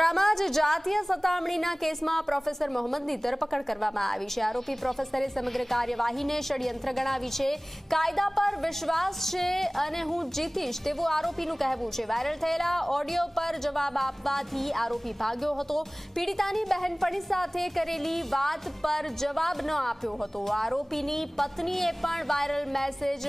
વડોદરામાં જ જાતીય સતામણીના કેસમાં પ્રોફેસર મોહમ્મદની ધરપકડ કરવામાં આવી છે. આરોપી પ્રોફેસરે સમગ્ર કાર્યવાહીને ષડયંત્ર ગણાવી છે. કાયદા પર વિશ્વાસ છે અને હું જીતીશ તેવું આરોપીનું કહેવું છે. વાયરલ થયેલા ઓડિયો પર જવાબ આપવાથી આરોપી ભાગ્યો હતો. પીડિતાની બહેનપણી સાથે કરેલી વાત પર જવાબ ન આપ્યો હતો. આરોપીની પત્નીએ પણ વાયરલ મેસેજ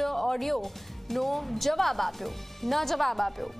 ઓડિયોનો જવાબ આપ્યો, ન જવાબ આપ્યો.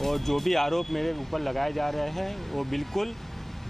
और जो भी आरोप मेरे ऊपर लगाए जा रहे हैं वो बिल्कुल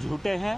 झूठे हैं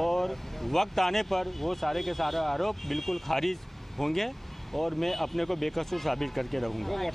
और वक्त आने पर वो सारे के सारे आरोप बिल्कुल खारिज होंगे और मैं अपने को बेकसूर साबित करके रहूँगा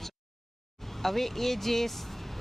હવે એ જે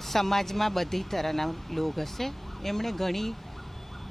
સમાજમાં બધી તરહના લોક હશે એમણે ઘણી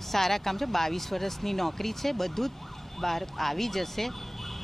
સારા કામ છે બાવીસ વર્ષની નોકરી છે બધું જ બહાર આવી જશે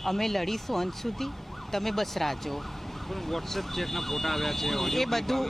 અમે લડીશું અંત સુધી તમે બસ રાહ જુઓ પણ વોટ્સએપ ચેટના ફોટા આવ્યા છે audio એ બધું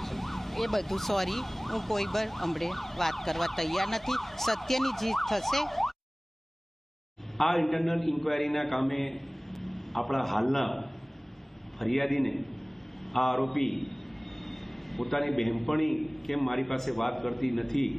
એ બધું સોરી હું કોઈ બર હમણે વાત કરવા તૈયાર નથી. સત્યની જીત થશે. આ ઇન્ટરનલ ઇન્ક્વાયરીના કામે આપણા હાલના ફરિયાદીને આ આરોપી પોતાની બહેનપણી કેમ મારી પાસે વાત કરતી નથી,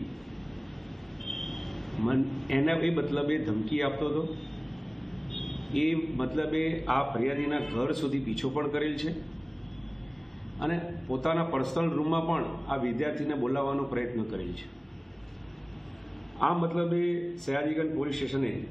મન એના એ મતલબે ધમકી આપતો હતો. એ મતલબે આ ફરિયાદીના ઘર સુધી પીછો પણ કરેલ છે. અને પોતાના પર્સનલ રૂમમાં પણ આ વિદ્યાર્થીને બોલાવવાનો પ્રયત્ન કરેલ છે. આ મતલબે સયાજીગંજ પોલીસ સ્ટેશને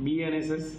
બીએનએસએસ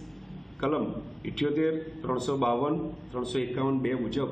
કલમ ઇઠ્યોતેર, ત્રણસો બાવન, ત્રણસો એકાવન બે મુજબ